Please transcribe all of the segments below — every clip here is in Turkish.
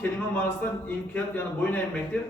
kelime manasından inkiyat yani boyun eğmektir.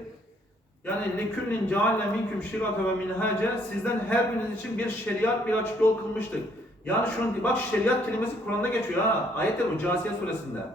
Yani likullin cealle minküm şirate ve minhace sizden her biriniz için bir şeriat bir açık yol kılmıştık. Yani şunun bak şeriat kelimesi Kur'an'da geçiyor ha. Ayetler bu Casiye suresinde.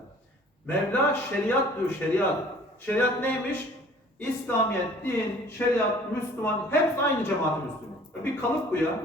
Mevla şeriat diyor şeriat. Şeriat neymiş? İslamiyet, din, şeriat, Müslüman hepsi aynı cemaat Müslüman. Bir kalıp bu ya.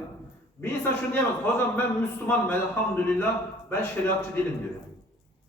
Bir insan şunu diyemez. Hocam ben Müslümanım elhamdülillah ben şeriatçı değilim diyor.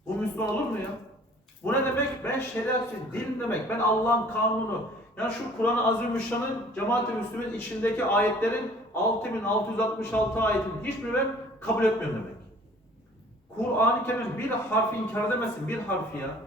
Bu Müslüman olur mu ya? Bu ne demek? Ben şeriatçı değilim demek. Ben Allah'ın kanunu. Yani şu Kur'an-ı Azimüşşan'ın cemaat-i Müslümin içindeki ayetlerin 6666 ayetin hiçbirini ben kabul etmiyorum demek. Kur'an-ı Kerim'in bir harfi inkar edemezsin. Bir harfi ya.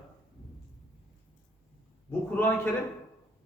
Bu Kur'an-ı Kerim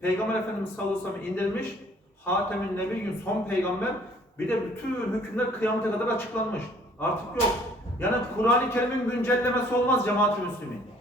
Peygamber Efendimiz sallallahu aleyhi ve sellem indirmiş. Hatem'in Nebiyyün son peygamber. Bir de bütün hükümler kıyamete kadar açıklanmış. Artık yok. Yani Kur'an-ı Kerim'in güncellemesi olmaz cemaat-i Müslümin.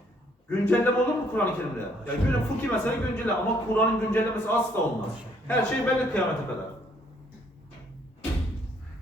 Güncelleme olur mu Kur'an-ı Kerim'de? Ya günün fıkhi mesela güncelle ama Kur'an'ın güncellemesi asla olmaz. Her şey belli kıyamete kadar.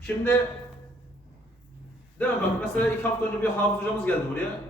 Şimdi Değil mi? Bak mesela iki hafta önce bir hafız hocamız geldi buraya.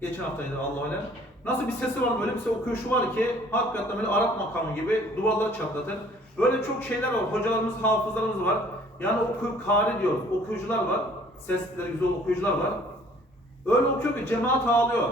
Geçen haftaydı Allah öyle. Nasıl bir sesi var böyle bir ses okuyuşu var ki hakikaten böyle Arap makamı gibi duvarları çatlatır. Böyle çok şeyler var. Hocalarımız, hafızlarımız var. Yani oku, kari diyor. Okuyucular var. Sesleri güzel okuyucular var. Öyle okuyor ki cemaat ağlıyor.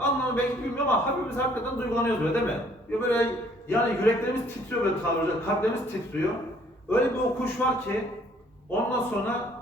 Anlamı belki bilmiyorum ama hepimiz hakikaten duygulanıyoruz böyle değil mi? Ya böyle yani yüreklerimiz titriyor böyle tabirle, kalplerimiz titriyor. Öyle bir okuş var ki ondan sonra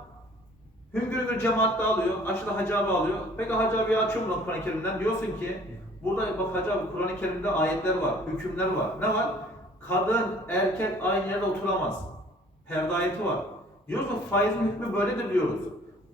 Hüngür hüngür cemaat dağılıyor. Aşırı Hacı abi alıyor. Peki Hacı abiyi açıyor mu Kur'an-ı Kerim'den? Diyorsun ki burada bak Hacı abi Kur'an-ı Kerim'de ayetler var, hükümler var. Ne var? Kadın, erkek aynı yerde oturamaz. Perde ayeti var. Diyoruz ki faizin hükmü böyledir diyoruz.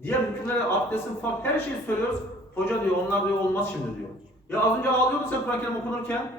Diğer hükümlere abdestin fark her şeyi söylüyoruz. Hoca diyor onlar diyor olmaz şimdi diyor. Ya az önce ağlıyordun sen Kur'an-ı Kerim okunurken.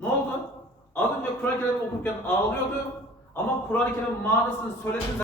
Ne oldu? Az önce Kur'an-ı Kerim okurken ağlıyordu. Ama Kur'an-ı Kerim manasını söyledin